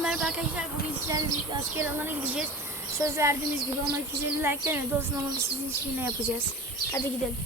merhaba arkadaşlar. Bugün sizlerle birlikte asker alana gideceğiz. Söz verdiğimiz gibi ona 250 like gelmedi olsun ama biz sizin için yine yapacağız. Hadi gidelim.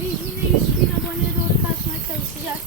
Biz yine 100 bin aboneye doğru kaçmaya çalışacağız.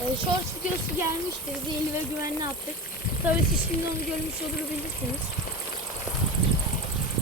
Ee, shorts videosu gelmiştir. Zehirli ve güvenli attık. Tabii siz şimdi onu görmüş olur bilirsiniz.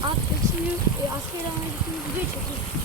Attık şimdi e, asker alana gittiğimiz video çekiyoruz.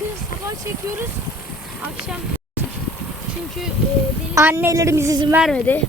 Sabah çekiyoruz. Akşam çünkü e, deniz Annelerimiz izin vermedi.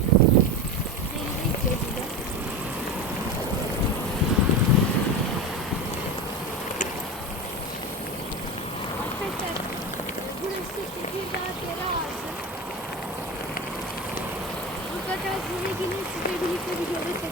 Mutlaka size gelin birlikte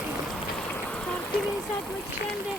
isteyen de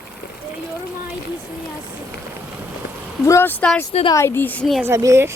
e. Brawl Stars'ta da ID'sini yazabilir.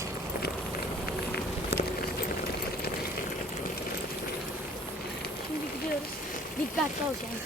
Şimdi gidiyoruz. Dikkatli olacağız.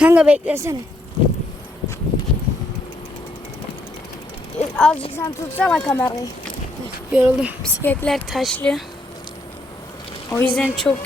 Kanka beklesene. Azıcık sen tutsana kamerayı. Yoruldum. Bisikletler taşlı. O yüzden çok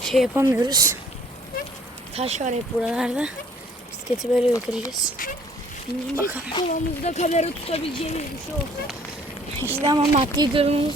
şey yapamıyoruz. Taş var hep buralarda. Bisikleti böyle götüreceğiz. Bakalım. Kolumuzda kamera tutabileceğimiz bir şey olsun. İşte ama maddi durumumuz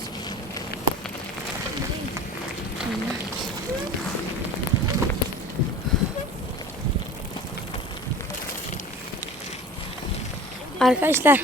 Arkadaşlar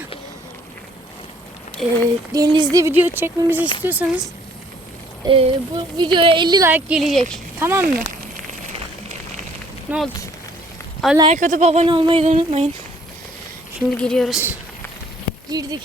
e, denizde video çekmemizi istiyorsanız e, bu videoya 50 like gelecek. Tamam mı? Ne oldu? Like atıp abone olmayı unutmayın. Şimdi giriyoruz. Girdik.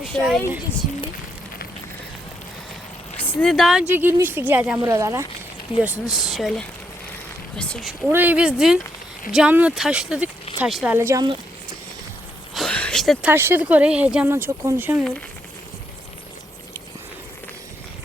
Aşağı Şöyle. ineceğiz şimdi. Şimdi daha önce girmiştik zaten buralara. Biliyorsunuz şöyle. Orayı biz dün camla taşladık. Taşlarla camla. İşte taşladık orayı. Heyecandan çok konuşamıyorum.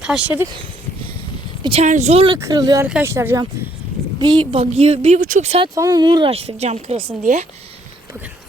Taşladık. Bir tane zorla kırılıyor arkadaşlar cam. Bir bak bir buçuk saat falan uğraştık cam kırılsın diye.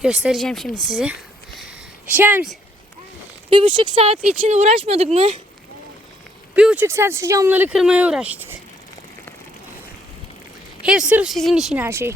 Göstereceğim şimdi size. Şems. Bir buçuk saat için uğraşmadık mı? Bir buçuk saat şu camları kırmaya uğraştık. Hep sırf sizin için her şey.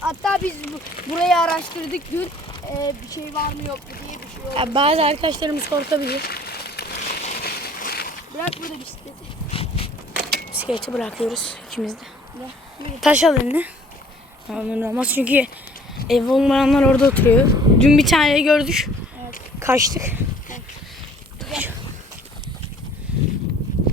Hatta biz bu- burayı araştırdık dün. Ee, bir şey var mı yok mu diye bir şey oldu. Ya bazı arkadaşlarımız korkabilir. Bırak burada bisikleti. Bisikleti bırakıyoruz ikimiz de. Ne? Taş al eline. Olmaz çünkü ev olmayanlar orada oturuyor. Dün bir tane gördük. Evet. Kaçtık.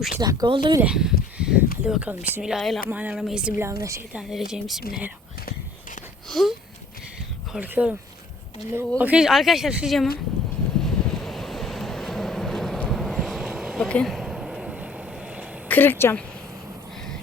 Üç dakika oldu bile. Hadi bakalım. Bismillahirrahmanirrahim. Euzubillahimineşşeytanirracim. Bismillahirrahmanirrahim. Korkuyorum. Ben de oğlum. Bakın arkadaşlar şu cama. Bakın. Kırık cam.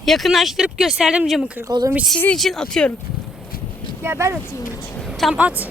Yakınlaştırıp gösterdim camın kırık olduğunu. Sizin için atıyorum. Ya ben atayım hiç. Tam at.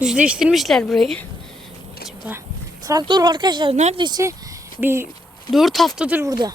Yüzleştirmişler burayı. Acaba. Traktör arkadaşlar neredeyse bir 4 haftadır burada.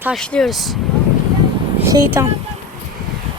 Taşlıyoruz. Şeytan.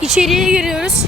İçeriye giriyoruz.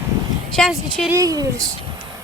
Şems içeriye giriyoruz.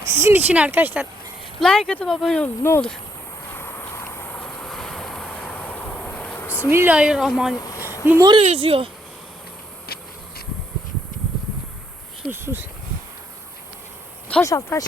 Sizin için arkadaşlar. Like atıp abone olun ne olur. Bismillahirrahmanirrahim. Numara yazıyor. Sus sus. Taş al taş.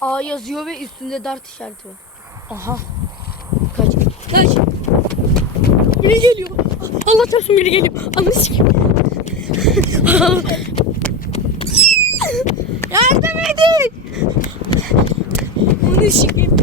A yazıyor ve üstünde dart işareti var. Aha. Kaç. Kaç. Biri geliyor. Allah çarpsın biri geliyor. Ananı sikeyim. Yardım edin. Sikeyim.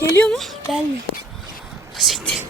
Geliyor mu? Gelmiyor. Siktir.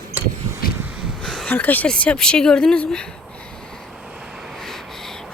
Arkadaşlar siz bir şey gördünüz mü?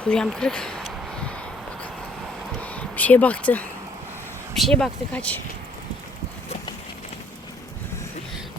Hocam kırık. Bir şeye baktı. Bir şeye baktı kaç.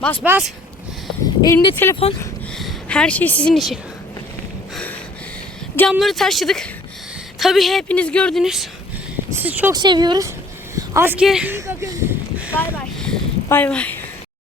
Bas bas. Elimde telefon. Her şey sizin için. Camları taşladık. Tabii hepiniz gördünüz. Sizi çok seviyoruz. Asker. Bay bay. bay bay.